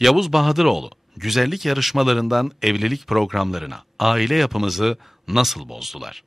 Yavuz Bahadıroğlu, güzellik yarışmalarından evlilik programlarına aile yapımızı nasıl bozdular?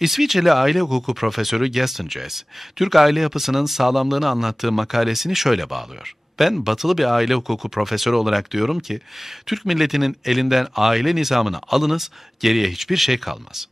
İsviçreli aile hukuku profesörü Gaston Jess, Türk aile yapısının sağlamlığını anlattığı makalesini şöyle bağlıyor. Ben batılı bir aile hukuku profesörü olarak diyorum ki, Türk milletinin elinden aile nizamını alınız, geriye hiçbir şey kalmaz.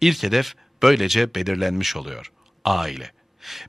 İlk hedef böylece belirlenmiş oluyor. Aile.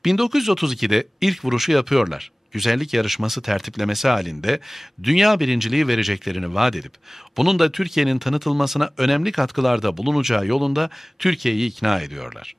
1932'de ilk vuruşu yapıyorlar güzellik yarışması tertiplemesi halinde dünya birinciliği vereceklerini vaat edip bunun da Türkiye'nin tanıtılmasına önemli katkılarda bulunacağı yolunda Türkiye'yi ikna ediyorlar.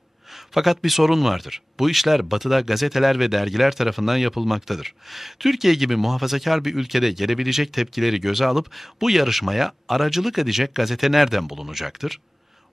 Fakat bir sorun vardır. Bu işler batıda gazeteler ve dergiler tarafından yapılmaktadır. Türkiye gibi muhafazakar bir ülkede gelebilecek tepkileri göze alıp bu yarışmaya aracılık edecek gazete nereden bulunacaktır?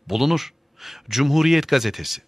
Bulunur. Cumhuriyet Gazetesi.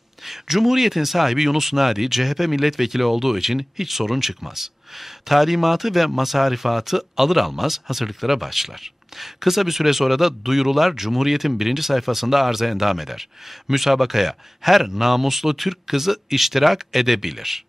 Cumhuriyetin sahibi Yunus Nadi, CHP milletvekili olduğu için hiç sorun çıkmaz. Talimatı ve masarifatı alır almaz hazırlıklara başlar. Kısa bir süre sonra da duyurular Cumhuriyet'in birinci sayfasında arıza endam eder. Müsabakaya her namuslu Türk kızı iştirak edebilir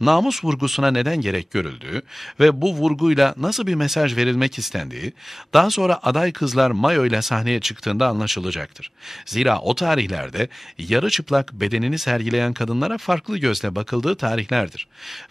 namus vurgusuna neden gerek görüldüğü ve bu vurguyla nasıl bir mesaj verilmek istendiği, daha sonra aday kızlar mayo ile sahneye çıktığında anlaşılacaktır. Zira o tarihlerde yarı çıplak bedenini sergileyen kadınlara farklı gözle bakıldığı tarihlerdir.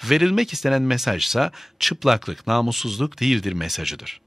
Verilmek istenen mesaj ise çıplaklık, namussuzluk değildir mesajıdır.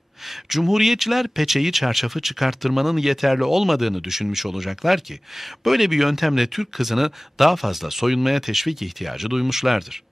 Cumhuriyetçiler peçeyi çarşafı çıkarttırmanın yeterli olmadığını düşünmüş olacaklar ki, böyle bir yöntemle Türk kızını daha fazla soyunmaya teşvik ihtiyacı duymuşlardır.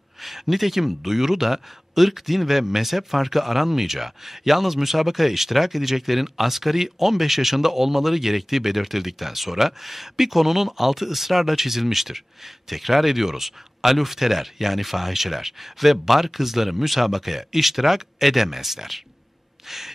Nitekim duyuru da ırk, din ve mezhep farkı aranmayacağı, yalnız müsabakaya iştirak edeceklerin asgari 15 yaşında olmaları gerektiği belirtildikten sonra bir konunun altı ısrarla çizilmiştir. Tekrar ediyoruz, alüfteler yani fahişeler ve bar kızları müsabakaya iştirak edemezler.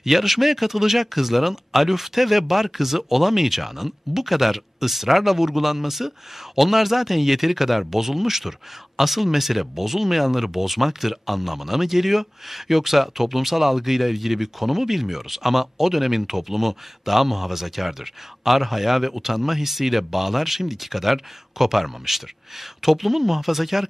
Yarışmaya katılacak kızların alüfte ve bar kızı olamayacağının bu kadar ısrarla vurgulanması, onlar zaten yeteri kadar bozulmuştur. Asıl mesele bozulmayanları bozmaktır anlamına mı geliyor? Yoksa toplumsal algıyla ilgili bir konu mu bilmiyoruz ama o dönemin toplumu daha muhafazakardır. Ar haya ve utanma hissiyle bağlar şimdiki kadar koparmamıştır. Toplumun muhafazakar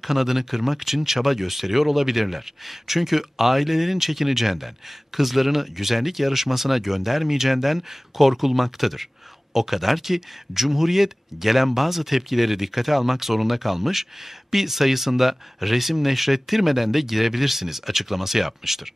kanadını kırmak için çaba gösteriyor olabilirler. Çünkü ailelerin çekineceğinden, kızlarını güzellik yarışmasına göndermeyeceğinden korkulmaktadır. O kadar ki Cumhuriyet gelen bazı tepkileri dikkate almak zorunda kalmış, bir sayısında resim neşrettirmeden de girebilirsiniz açıklaması yapmıştır.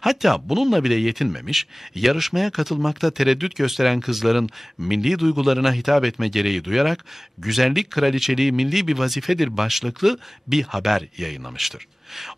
Hatta bununla bile yetinmemiş, yarışmaya katılmakta tereddüt gösteren kızların milli duygularına hitap etme gereği duyarak güzellik kraliçeliği milli bir vazifedir başlıklı bir haber yayınlamıştır.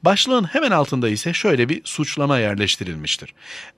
Başlığın hemen altında ise şöyle bir suçlama yerleştirilmiştir.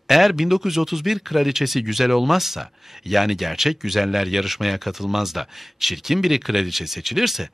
Eğer 1931 kraliçesi güzel olmazsa, yani gerçek güzeller yarışmaya katılmaz da çirkin biri kraliçe seçilirse,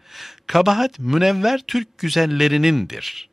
kabahat münevver Türk güzellerinindir.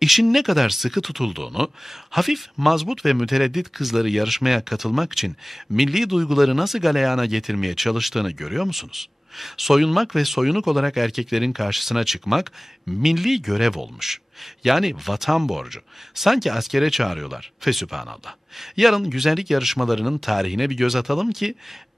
İşin ne kadar sıkı tutulduğunu, hafif, mazbut ve mütereddit kızları yarışmaya katılmak için milli duyguları nasıl galeyana getirmeye çalıştığını görüyor musunuz? Soyunmak ve soyunuk olarak erkeklerin karşısına çıkmak milli görev olmuş. Yani vatan borcu. Sanki askere çağırıyorlar. Fesübhanallah. Yarın güzellik yarışmalarının tarihine bir göz atalım ki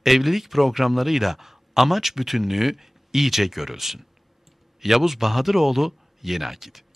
evlilik programlarıyla amaç bütünlüğü iyice görülsün. Yavuz Bahadıroğlu Yeni Akit